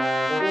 Música